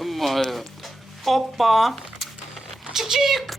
Маю. Опа! Чик-чик!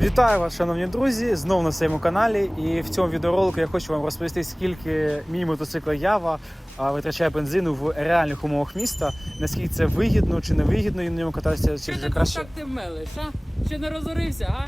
Вітаю вас, шановні друзі, знову на своєму каналі. І в цьому відеоролику я хочу вам розповісти, скільки мій мотоцикл Ява витрачає бензину в реальних умовах міста. Наскільки це вигідно чи не вигідно і на ньому кататися, чи вже краще. так ти мелиш, а? Ще не розорився, а?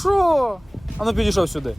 Що? А ну підійшов сюди.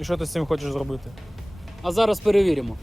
І що ти з цим хочеш зробити? А зараз перевіримо.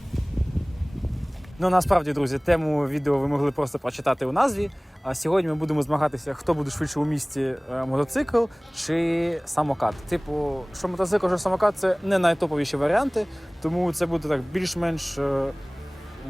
Ну насправді, друзі, тему відео ви могли просто прочитати у назві. А сьогодні ми будемо змагатися, хто буде швидше у місті е, мотоцикл чи самокат. Типу, що мотоцикл, що самокат це не найтоповіші варіанти, тому це буде так більш-менш е,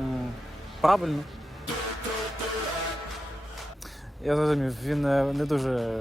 м, правильно. Я зрозумів, він е, не дуже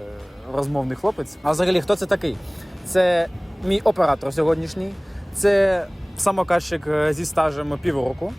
розмовний хлопець. А взагалі, хто це такий? Це мій оператор сьогоднішній, це самокатчик е, зі стажем півроку.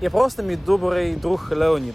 І просто мій добрий друг Леонід.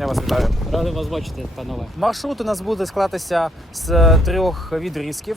Я вас вітаю. Радий вас бачити, панове. Маршрут у нас буде складатися з трьох відрізків.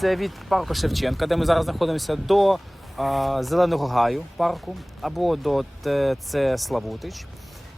Це від парку Шевченка, де ми зараз знаходимося, до а, Зеленого гаю парку або до ТЦ Славутич.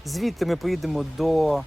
Звідти ми поїдемо до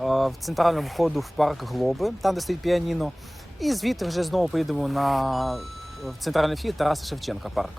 а, центрального входу в парк Глоби, там де стоїть піаніно. І звідти вже знову поїдемо на в центральний вхід Тараса Шевченка парк.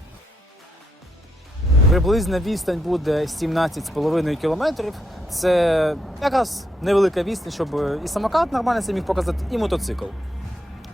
Приблизна відстань буде 17,5 кілометрів. Це якраз невелика відстань, щоб і самокат нормально це міг показати, і мотоцикл.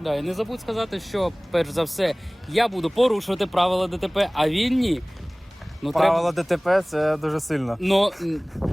Да, і не забудь сказати, що перш за все я буду порушувати правила ДТП, а він ні. Ну, Правила ДТП це дуже сильно. Ну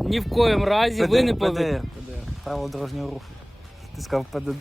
ні в коєм разі ви не повинні. ПДР, ПДР. Правила дорожнього руху. Ти сказав ПДД.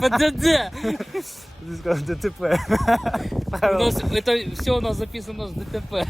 ПДД! Ти сказав ДТП. У нас це все у нас записано з ДТП.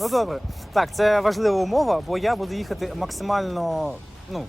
Ну добре. Так, це важлива умова, бо я буду їхати максимально, ну,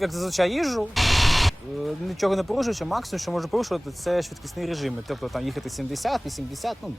як зазвичай їжджу. е, Нічого не порушуючи, максимум, що можу порушувати, це швидкісні режими. Тобто там їхати 70, 80, ну.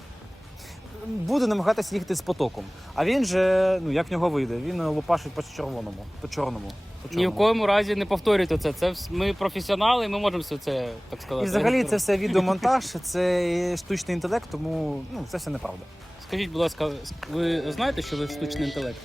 Буду намагатися їхати з потоком. А він же, ну як в нього вийде, він лупашить по червоному, по чорному. Ні в коєму разі не повторюйте це. Це вс- ми професіонали, ми можемо все це так сказати. І взагалі це все відеомонтаж, це штучний інтелект, тому ну, це все неправда. Скажіть, будь ласка, ви знаєте, що ви штучний інтелект?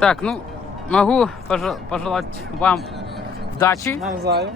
Так, ну, могу пожел- пожелать вам вдачі. Навзаєм.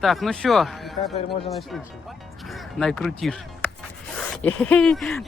Так, ну що, Яка переможе найшвидше. найкрутіше.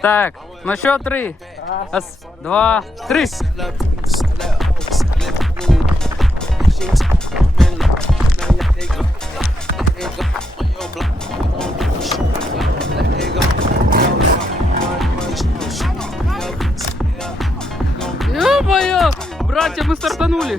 Так, на що три? Раз, два, три. Ё-моё! Братья, мы стартанули!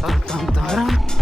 Там-там-тарам.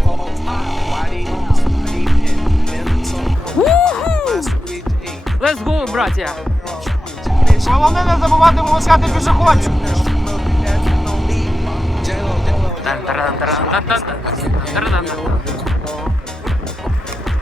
Let's go, братья! Головне не забувати випускати пішоходів.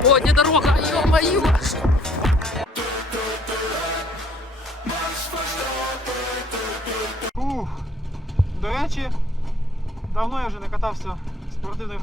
О, не дорога, ё-моё! До речі, давно я вже не катався в спортивних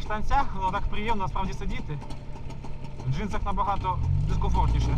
штанцях, воно так приємно насправді сидіти. В джинсах набагато дискомфортніше.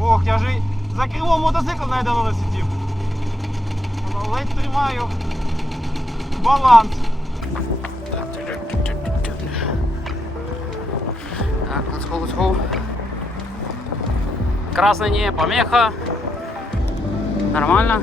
Ох, я вже й за кермом мотоцикл навіть давно сидів. Ледь тримаю баланс. Так, let's go, let's go. Красный не помеха. Нормально.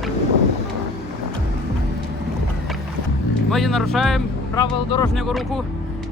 Ми не нарушаємо правила дорожнього руху.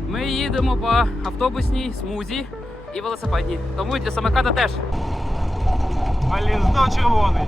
Ми їдемо по автобусній смузі і велосипедній. Тому і для самоката теж. Блін, знов червоний.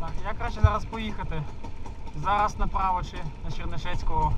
Так, я краще зараз поїхати. Зараз направо чи на Чернишецького.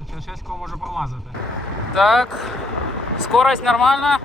На Чернишецького можу промазати. Так. Скорость нормальна.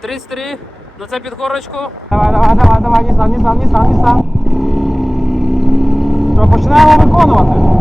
33. На це під горочку. Давай, давай, давай, давай, Нісан, Нісан, Нісан, Нісан. Що, починаємо виконувати.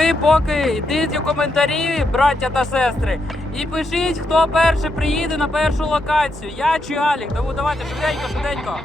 Ви поки йдіть у коментарі, браття та сестри, і пишіть, хто перший приїде на першу локацію. Я чи Алік. Тому давайте швиденько, швиденько.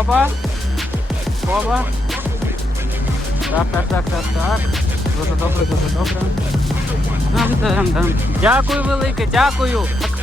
Опа. Опа. Так, так, так, так, так. Дуже добре, дуже добре. Дякую велике, дякую.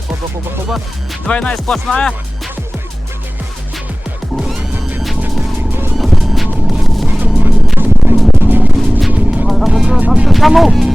Хоба, хоба, хоба. Двойна і сплошна. Так,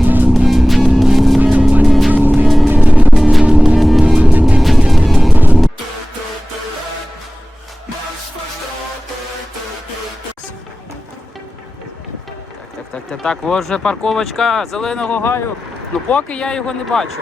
так. Ось же парковочка зеленого гаю. Ну поки я його не бачу.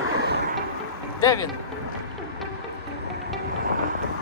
Де він?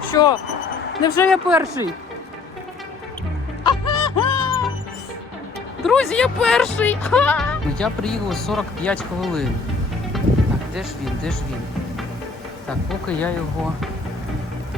Що? Невже я перший? Друзі, я перший! Ну я приїхав 45 хвилин. Так, де ж він? Де ж він? Так, поки я його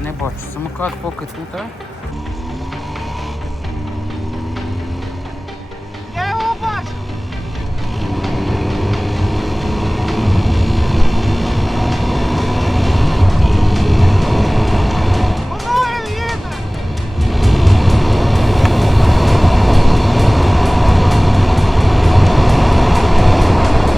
не бачу. Самокат поки тут, а?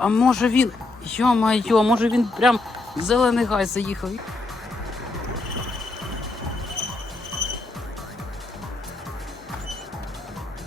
А може він. Йо-майо, може він прям в зелений гай заїхав.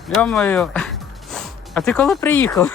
Йо-моє. А ти коли приїхав?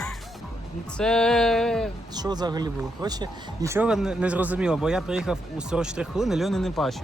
Це що взагалі було? Коротше, нічого не, не зрозуміло, бо я приїхав у 44 хвилини, Льони не бачив.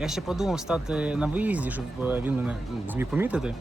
Я ще подумав стати на виїзді, щоб е, він мене ну, зміг помітити,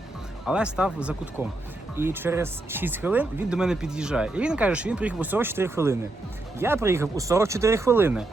але став за кутком. І через 6 хвилин він до мене під'їжджає. І він каже, що він приїхав у 44 хвилини. Я приїхав у 44 хвилини.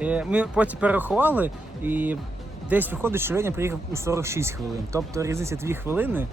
Е, Ми потім перерахували, і десь виходить, що Леня приїхав у 46 хвилин. Тобто різниця 2 хвилини.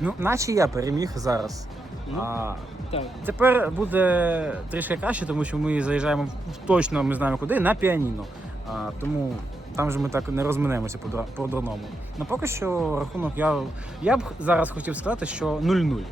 Ну, наче я переміг зараз. Ну, А, Так. Тепер буде трішки краще, тому що ми заїжджаємо точно, ми знаємо куди, на піаніно. А, тому там же ми так не розминемося по, по дурному. Ну поки що рахунок я, я б зараз хотів сказати, що 0-0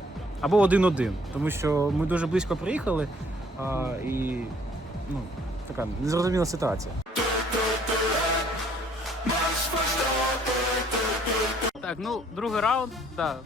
або 1-1, тому що ми дуже близько приїхали а, і ну, така незрозуміла ситуація. Так, ну, другий раунд. Так.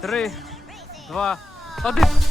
Три, два, один.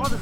Вот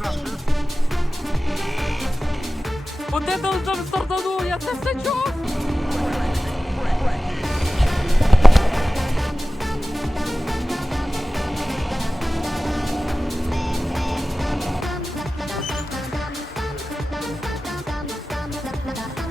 это он там стартанул, я це все чув!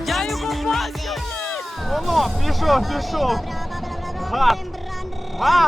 Я його бачу! Воно, пішов, пішов. Гад. Гад.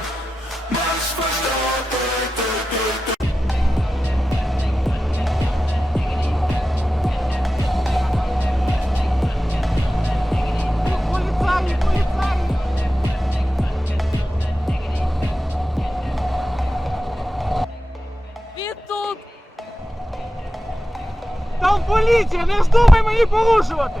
Вздумай мені порушувати!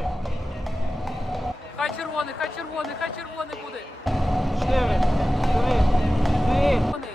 Хай червоний, хай червоний, хай червоний буде. Чотири, три, три, Червоний.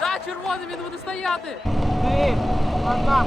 Да, червоний, він буде стояти. три, одна.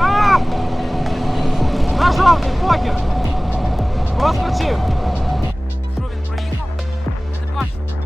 А! На жовтий, покер! Проскочив! Що він проїхав? Я не бачу.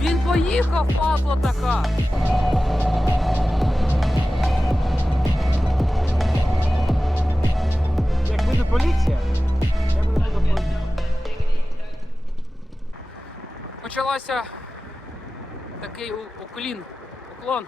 Він поїхав, падла така. Поліція. Почалася такий уклін, уклон.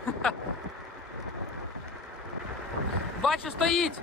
Бачу, стоїть!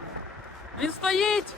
Він стоїть!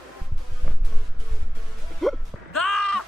Да!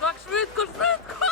Так швидко, швидко!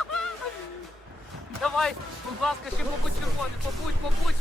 Давай, будь ласка, ще побудь червоний, побудь, побудь!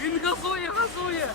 Він газує, газує!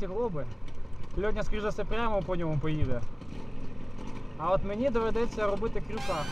Партії глоби. Льодня, скоріш за все, прямо по ньому поїде. А от мені доведеться робити крюка.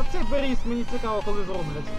Оцей беріз мені цікаво, коли зроблять.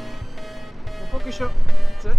Ну поки що це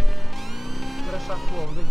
трешак повний.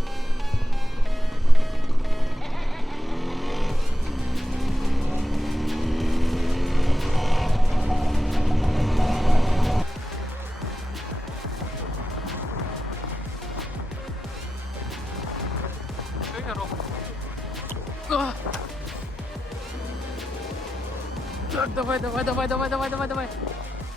Давай, давай, давай, давай, давай, давай.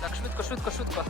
Так, швидко, швидко, швидко.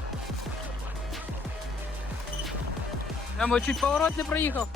Мой чуть поворот не проїхав.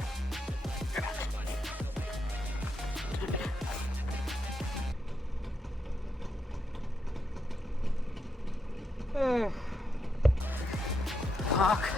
Так.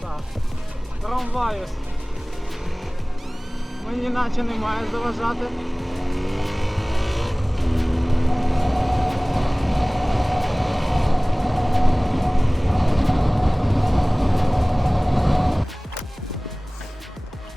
так. Трамваюсь. Мені наче немає заважати.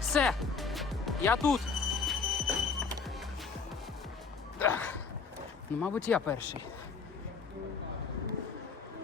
Все. Я тут. Ну, мабуть, я перший.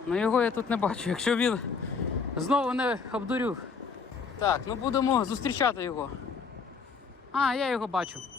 Ну його я тут не бачу, якщо він знову не обдурюв. Так, ну будемо зустрічати його. А, я його бачу.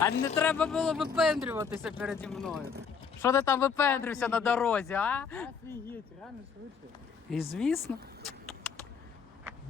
А не треба було випендрюватися переді мною. Що ти там випендрювся на дорозі, а? Офігеть, реально швидше. І звісно.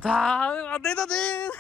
Да, один-один.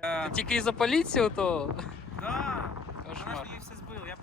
Ти тільки із-за поліцію, то. Да, Кошмар. її все збив. Я...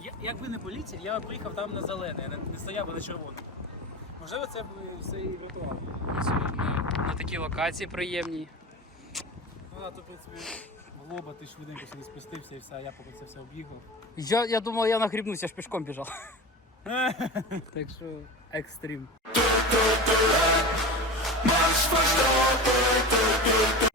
Я, якби не поліція, я б приїхав там на зелене, а не, не стояв би на червоному. Можливо, це все і врятувало. На такій локації приємній. Ну, а то, в принципі, глоба, ти швиденько сюди спустився і все, а я поки це все об'їхав. Я, я думав, я нагрібнусь, я ж пішком біжав. так що екстрім.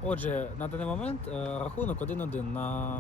Отже, на даний момент е, рахунок 1-1 на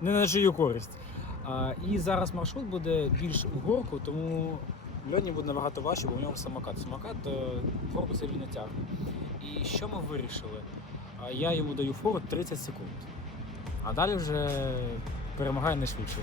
не на чию користь. А, і зараз маршрут буде більш в горку, тому Льоні буде набагато важче, бо в нього самокат. Самокат е, в горку не тягне. І що ми вирішили? Я йому даю фору 30 секунд. А далі вже перемагає найшвидше.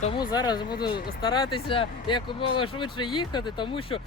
Тому зараз буду старатися якомога швидше їхати, тому що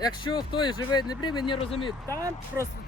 якщо хтось живе в Дніпрі, він не розуміє, там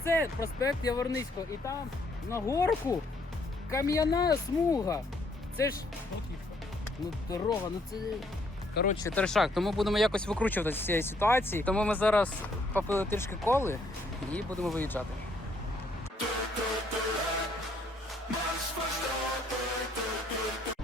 це проспект Яворницького, і там на горку кам'яна смуга. Це ж ну, дорога, ну це. Коротше, трешак, тому будемо якось викручуватися з цієї ситуації. Тому ми зараз попили трішки коли і будемо виїжджати.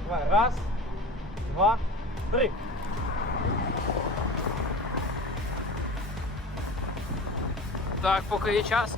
Давай, раз, два, три. Так, поки є час,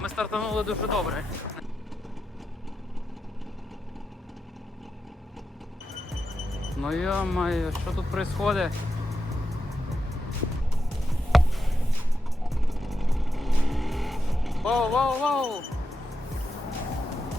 ми стартанули дуже добре. Ну ё-моё, що тут происходит? Воу, воу, воу!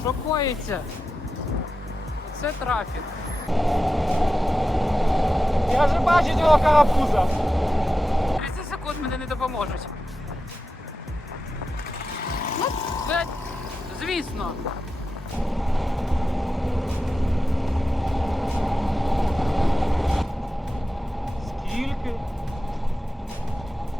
Що коїться? Це трафік. Я вже бачу цього карапуза. 30 секунд мені не допоможуть. Ну, це, звісно. Скільки?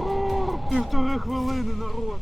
О, Півтори хвилини, народ.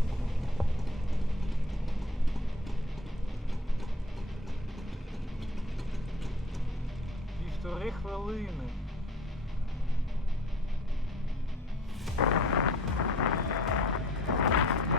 Півтори хвилини.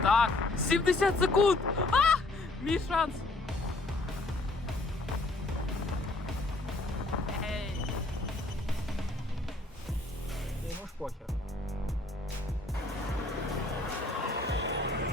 Так, 70 секунд! А! Мій шанс! Похер.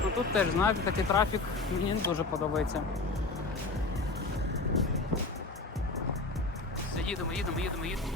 Ну тут теж, знаєте, такий трафік мені не дуже подобається. Все, їдемо, їдемо, їдемо, їдемо.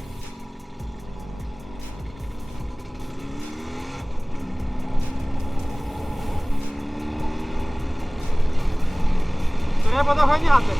Треба доганяти.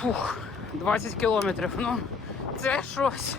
Фух, 20 кілометрів. Ну, це щось.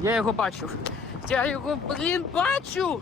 Я його бачу. Я його, блін, бачу!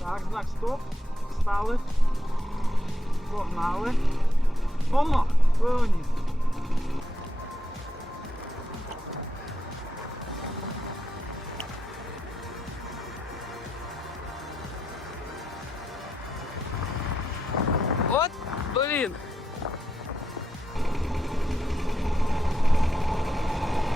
Так, знак стоп. Встали. Погнали. Оно! Вироніс.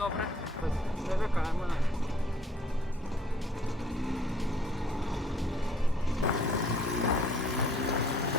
Добре. Це лякає мене.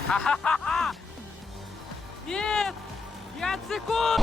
Ха-ха-ха! Нет! 5 секунд!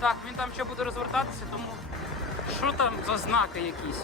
Так, він там ще буде розвертатися, тому що там за знаки якісь?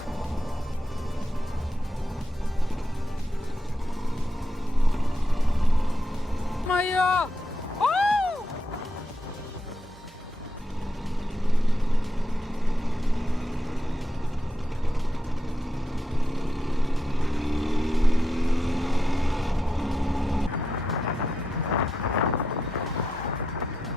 Моя!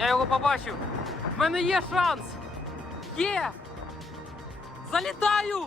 Я його побачив. Мене є шанс. Є! Залітаю!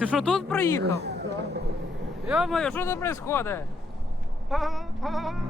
Ти що тут проїхав? Йо-моє, що тут происходит?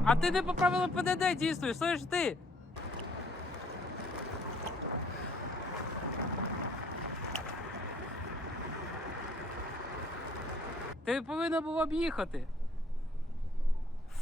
А ти не по правилам ПДД дійствуєш, ж ти? Ти повинен був об'їхати.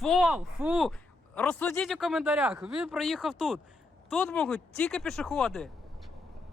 Фол, фу! Розсудіть у коментарях, він проїхав тут. Тут можуть тільки пішоходи.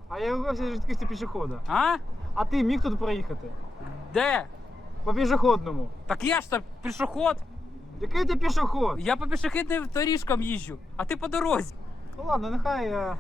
А я рухався від швидкості пішохода. А? А ти міг тут проїхати? Де? По пішохідному. Так я ж там пішоход. Який ти пішоход? Я по пішохідним доріжкам їжджу, а ти по дорозі. Ну ладно, нехай е,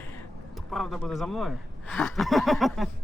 правда буде за мною.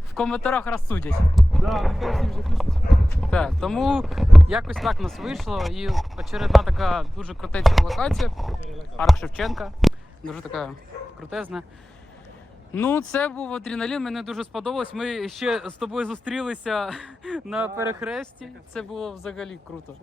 В коментарях розсудять. Да, нехай всі вже пишуть. Так, тому якось так нас вийшло. І очередна така дуже крутецька локація. Парк Шевченка. Дуже така крутезна. Ну, це був адреналін, мені дуже сподобалось. Ми ще з тобою зустрілися на перехресті. Це було взагалі круто.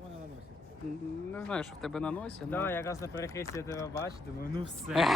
Не знаю, що в тебе на носі. ну. Так, якраз на перехресті я тебе бачу, думаю, ну все.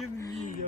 Він мій.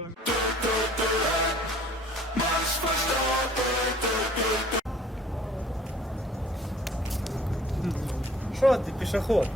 Що ти, пішоход?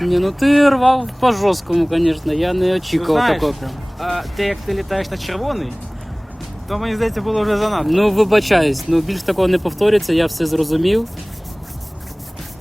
Ні, ну ти рвав по жорсткому, звісно, я не очікував такого прям. А ти як ти літаєш на червоний, то мені здається було вже занадто. Ну, вибачаюсь, ну більш такого не повториться, я все зрозумів.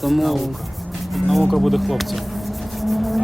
Тому. Наука. Наука буде хлопцем.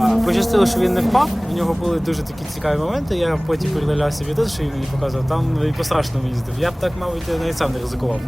А, пощастило, що він не впав. У нього були дуже такі цікаві моменти. Я потім передивлявся відео, що він мені показував. Там і по страшному їздив. Я б так, мабуть, навіть сам не ризикував.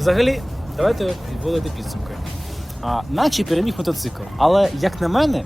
Взагалі, давайте підводити підсумки. А, наче переміг мотоцикл. Але, як на мене,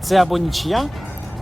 це або нічия,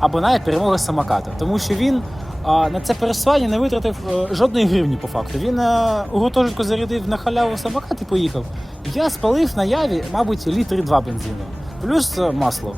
або навіть перемога самоката. Тому що він а, на це пересування не витратив е, жодної гривні по факту. Він е, у гуртожитку зарядив на халяву самокат і поїхав. Я спалив на яві, мабуть, літри два бензину. Плюс е, масло.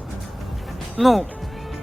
Ну,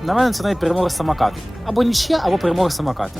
на мене це навіть перемога самоката. Або нічия, або перемога самоката.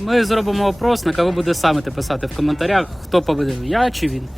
Ми зробимо опросник, а ви будете самі те писати в коментарях, хто победив, я чи він.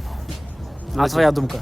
А твоя думка?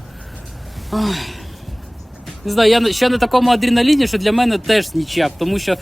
Не знаю, я ще на такому адреналіні, що для мене теж нічия, тому що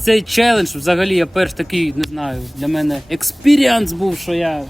цей челендж взагалі я перш такий, не знаю, для мене експіріанс був, що я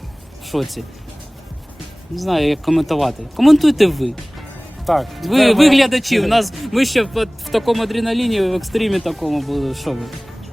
в шоці. Не знаю, як коментувати. Коментуйте ви. Так. Ви, ви глядачі, у нас ми ще в, в такому адреналіні, в екстримі такому були. Що ви?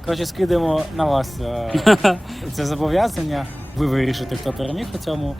Коротше, скидаємо на вас е, це зобов'язання. Ви вирішите, хто переміг у цьому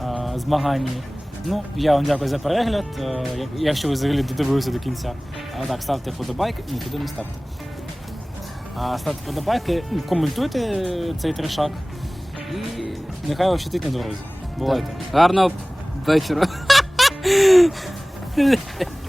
е, змаганні. Ну, я вам дякую за перегляд. Е, як- якщо ви взагалі додивилися до кінця. А так, ставте подобайки. Ні, туди не ставте. А, ставте подобайки, ну, коментуйте цей трешак. І нехай вас щитить на дорозі. Бувайте. Гарного вечора.